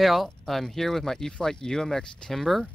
Hey all, I'm here with my E-flite UMX Timber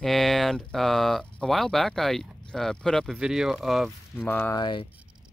and uh, a while back I uh, put up a video of my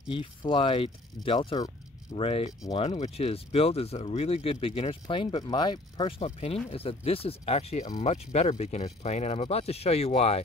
E-flite Delta Ray 1 which is billed as a really good beginner's plane but my personal opinion is that this is actually a much better beginner's plane and I'm about to show you why.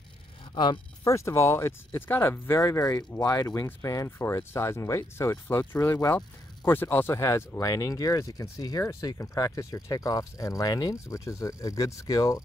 Um, first of all, it's it's got a very, very wide wingspan for its size and weight, so it floats really well course, it also has landing gear, as you can see here, so you can practice your takeoffs and landings, which is a, a good skill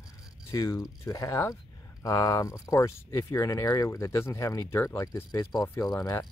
to, to have. Um, of course, if you're in an area that doesn't have any dirt, like this baseball field I'm at,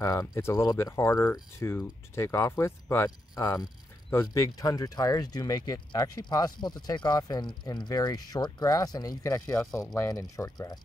um, it's a little bit harder to, to take off with, but um, those big tundra tires do make it actually possible to take off in, in very short grass, and you can actually also land in short grass.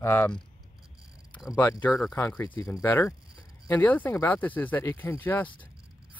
Um, but dirt or concrete's even better. And the other thing about this is that it can just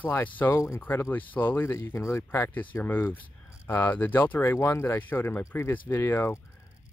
fly so incredibly slowly that you can really practice your moves. Uh, the Delta Ray 1 that I showed in my previous video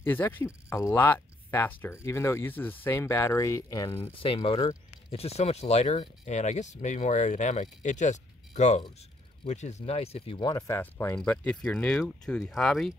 is actually a lot faster, even though it uses the same battery and same motor. It's just so much lighter and I guess maybe more aerodynamic. It just goes, which is nice if you want a fast plane. But if you're new to the hobby,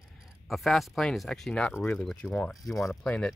a fast plane is actually not really what you want. You want a plane that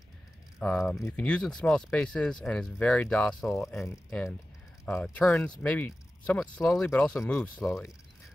um, you can use in small spaces and is very docile and, and uh, turns maybe somewhat slowly, but also moves slowly.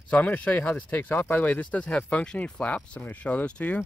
So I'm going to show you how this takes off. By the way, this does have functioning flaps. I'm going to show those to you.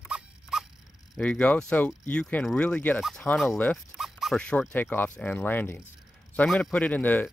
There you go. So you can really get a ton of lift for short takeoffs and landings. So I'm going to put it in the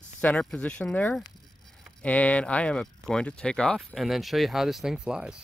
center position there. And I am going to take off and then show you how this thing flies.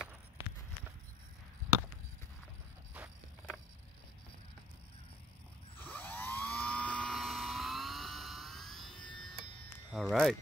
Right.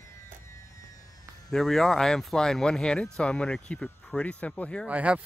There we are. I am flying one-handed, so I'm going to keep it pretty simple here. I have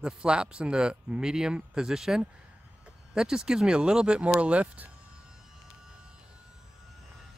the flaps in the medium position. That just gives me a little bit more lift.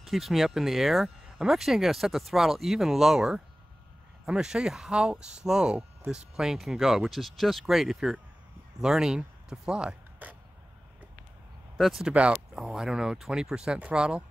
Keeps me up in the air. I'm actually going to set the throttle even lower. I'm going to show you how slow this plane can go, which is just great if you're learning to fly. That's at about, oh, I don't know, 20% throttle.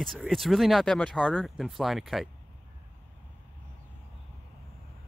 It's, it's really not that much harder than flying a kite.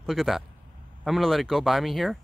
Look at that. I'm gonna let it go by me here.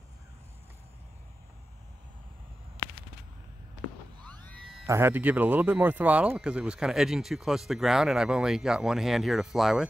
I had to give it a little bit more throttle because it was kind of edging too close to the ground and I've only got one hand here to fly with.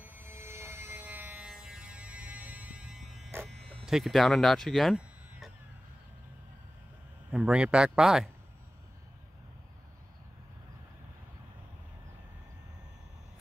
Take it down a notch again and bring it back by.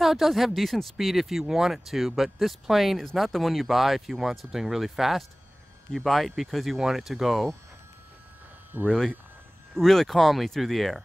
Now it does have decent speed if you want it to, but this plane is not the one you buy if you want something really fast. You buy it because you want it to go really, really calmly through the air.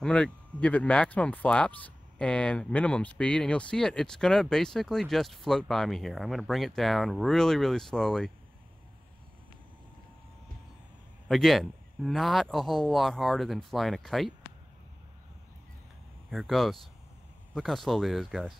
I'm gonna give it maximum flaps and minimum speed and you'll see it, it's gonna basically just float by me here. I'm gonna bring it down really, really slowly. Again, not a whole lot harder than flying a kite. Here it goes. Look how slowly it is, guys.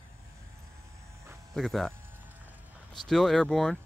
Look at that. Still airborne.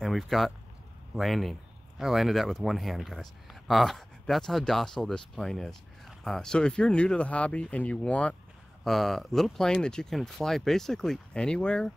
And we've got landing. I landed that with one hand, guys. Uh, that's how docile this plane is. Uh, so if you're new to the hobby and you want a little plane that you can fly basically anywhere,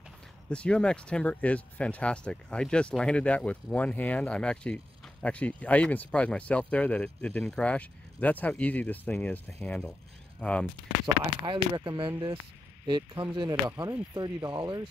this UMX Timber is fantastic. I just landed that with one hand. I'm actually Actually, I even surprised myself there that it, it didn't crash. That's how easy this thing is to handle. Um, so I highly recommend this. It comes in at $130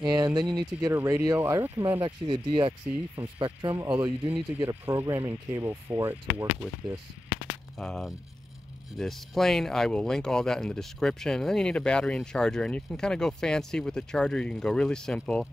and then you need to get a radio. I recommend actually the DXE from Spektrum, although you do need to get a programming cable for it to work with this um, this plane. I will link all that in the description. And then you need a battery and charger, and you can kind of go fancy with the charger. You can go really simple.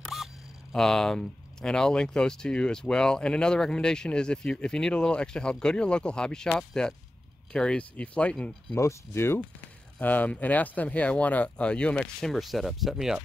Um, and I'll link those to you as well. And another recommendation is if you if you need a little extra help, go to your local hobby shop that carries E-flite, and most do, um, and ask them, hey, I want a, a UMX timber setup, set me up,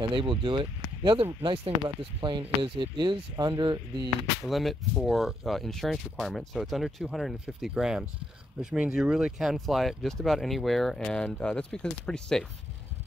and they will do it. The other nice thing about this plane is it is under the limit for uh, insurance requirements, so it's under 250 grams, which means you really can fly it just about anywhere, and uh, that's because it's pretty safe.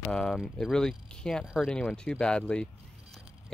Um, it really can't hurt anyone too badly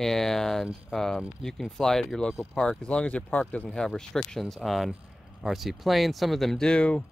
and um, you can fly it at your local park as long as your park doesn't have restrictions on RC planes. Some of them do.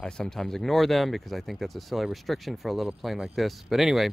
I sometimes ignore them because I think that's a silly restriction for a little plane like this. But anyway,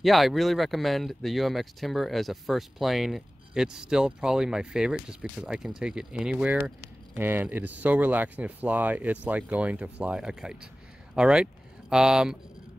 yeah, I really recommend the UMX Timber as a first plane. It's still probably my favorite just because I can take it anywhere and it is so relaxing to fly. It's like going to fly a kite. All right. Um,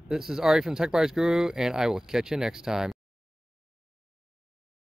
this is Ari from Tech Buyers Guru and I will catch you next time.